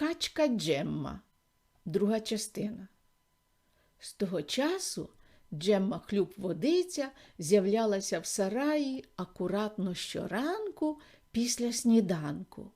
Качка Джемма. Друга частина. З того часу Джемма хлюб водиця з'являлася в сараї акуратно щоранку після сніданку.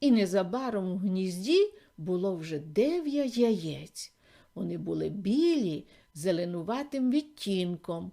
І незабаром у гнізді було вже дев'ять яєць. Вони були білі, зеленуватим відтінком.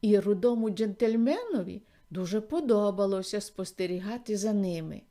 І рудому джентльменові дуже подобалося спостерігати за ними.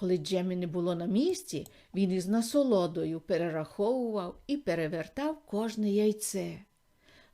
Коли Джемі не було на місці, він із насолодою перераховував і перевертав кожне яйце.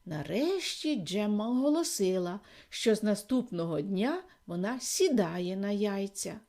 Нарешті Джемма оголосила, що з наступного дня вона сідає на яйця.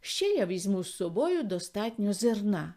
Ще я візьму з собою достатньо зерна,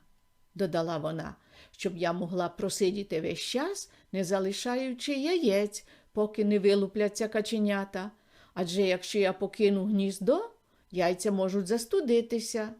додала вона, щоб я могла просидіти весь час, не залишаючи яєць, поки не вилупляться каченята. Адже якщо я покину гніздо, яйця можуть застудитися.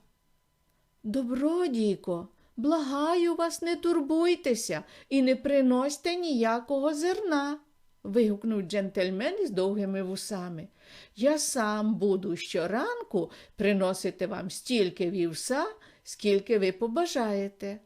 Добродійко, благаю вас, не турбуйтеся і не приносьте ніякого зерна. вигукнув джентльмен із довгими вусами. Я сам буду щоранку приносити вам стільки вівса, скільки ви побажаєте.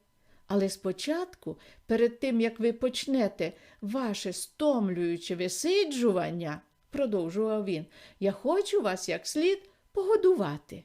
Але спочатку, перед тим як ви почнете ваше стомлююче висиджування, продовжував він, я хочу вас як слід погодувати.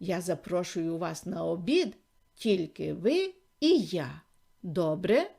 Я запрошую вас на обід тільки ви і я. Добре?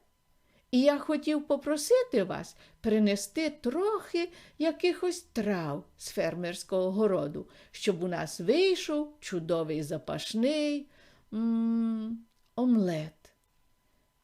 І я хотів попросити вас принести трохи якихось трав з фермерського городу, щоб у нас вийшов чудовий запашний м омлет.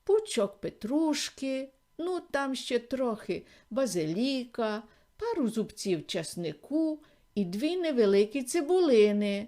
Пучок петрушки, ну там ще трохи базиліка, пару зубців часнику і дві невеликі цибулини.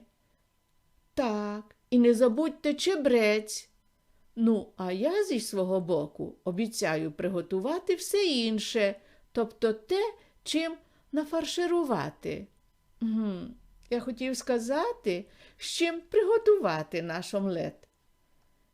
Так, і не забудьте чебрець. Ну, а я зі свого боку обіцяю приготувати все інше, тобто те, чим нафарширувати. Гм, Я хотів сказати, з чим приготувати наш омлет.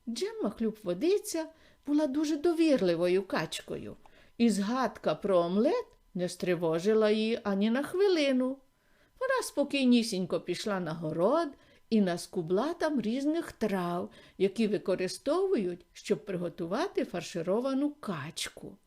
Джемма хлюб водиця була дуже довірливою качкою, і згадка про омлет не стривожила її ані на хвилину. Вона спокійнісінько пішла на город і наскубла там різних трав, які використовують, щоб приготувати фаршировану качку.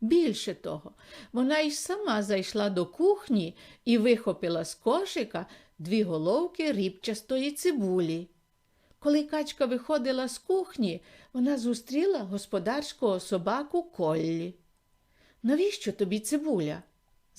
Більше того, вона й сама зайшла до кухні і вихопила з кошика дві головки рібчастої цибулі. Коли качка виходила з кухні, вона зустріла господарського собаку Коллі. Навіщо тобі цибуля?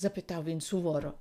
Запитав він суворо.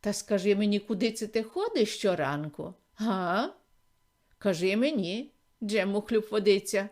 Та скажи мені, куди це ти ходиш щоранку? Га? Кажи мені, Джему хлюб водиться.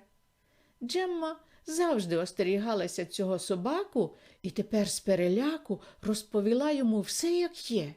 Джемма завжди остерігалася цього собаку і тепер з переляку розповіла йому все, як є.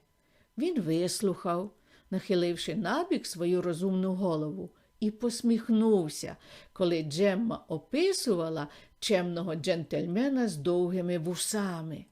Він вислухав, нахиливши набік свою розумну голову, і посміхнувся, коли Джемма описувала чемного джентльмена з довгими вусами.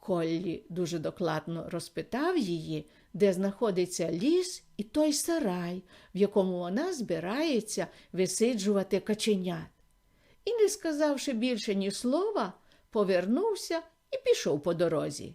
Коллі дуже докладно розпитав її, де знаходиться ліс і той сарай, в якому вона збирається висиджувати каченят. І, не сказавши більше ні слова, повернувся і пішов по дорозі.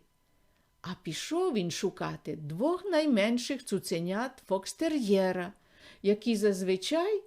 А пішов він шукати двох найменших цуценят фокстер'єра, які зазвичай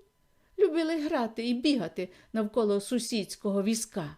любили грати і бігати навколо сусідського візка.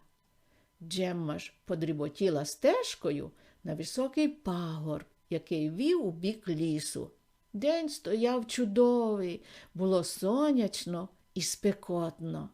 Джемма ж подріботіла стежкою на високий пагорб, який вів у бік лісу. День стояв чудовий, було сонячно і спекотно.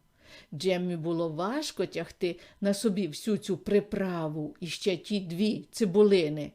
Джеммі було важко тягти на собі всю цю приправу і ще ті дві цибулини,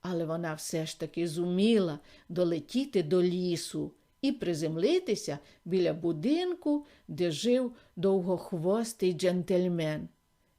але вона все ж таки зуміла долетіти до лісу і приземлитися біля будинку, де жив довгохвостий джентльмен.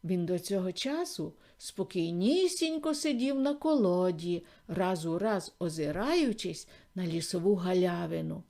Він до цього часу спокійнісінько сидів на колоді, раз у раз озираючись на лісову галявину.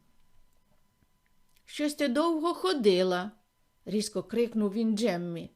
Щось ти довго ходила, різко крикнув він Джеммі.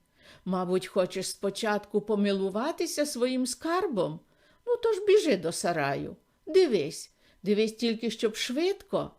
Мабуть, хочеш спочатку помилуватися своїм скарбом? Ну, то ж біжи до сараю. Дивись, дивись тільки, щоб швидко.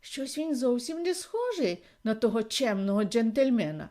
Щось він зовсім не схожий на того чемного джентльмена,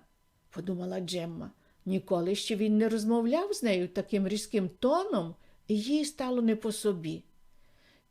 подумала Джемма. Ніколи ще він не розмовляв з нею таким різким тоном, і їй стало не по собі.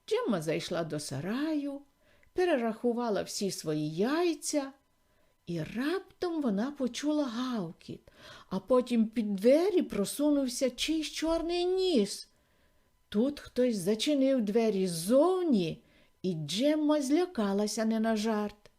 Джемма зайшла до сараю, перерахувала всі свої яйця, і раптом вона почула гавкіт, а потім під двері просунувся чийсь чорний ніс. Тут хтось зачинив двері ззовні, і Джемма злякалася не на жарт.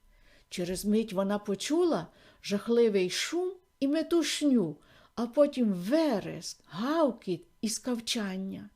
Через мить вона почула жахливий шум і метушню, а потім вереск, гавкіт і скавчання.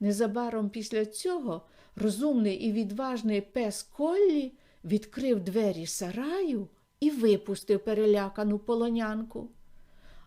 Незабаром після цього розумний і відважний пес Коллі відкрив двері сараю і випустив перелякану полонянку.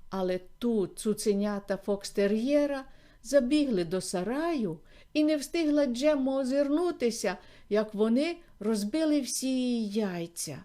Але тут цуценята Фокстер'єра забігли до сараю і не встигла Джемма озирнутися, як вони розбили всі її яйця.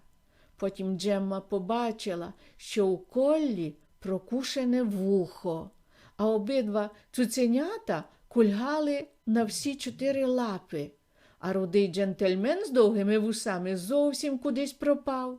Потім Джемма побачила, що у коллі прокушене вухо, а обидва цуценята кульгали на всі чотири лапи, а рудий джентльмен з довгими вусами зовсім кудись пропав.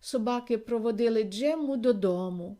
Собаки проводили Джемму додому.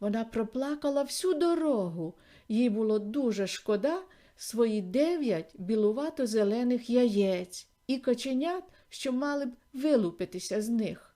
Вона проплакала всю дорогу. Їй було дуже шкода свої дев'ять білувато-зелених яєць і коченят, що мали б вилупитися з них.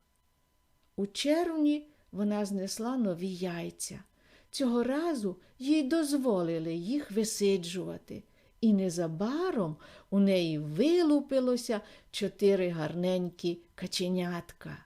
У червні вона знесла нові яйця. Цього разу їй дозволили їх висиджувати, і незабаром у неї вилупилося чотири гарненькі каченятка.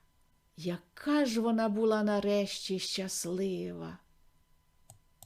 Яка ж вона була нарешті щаслива.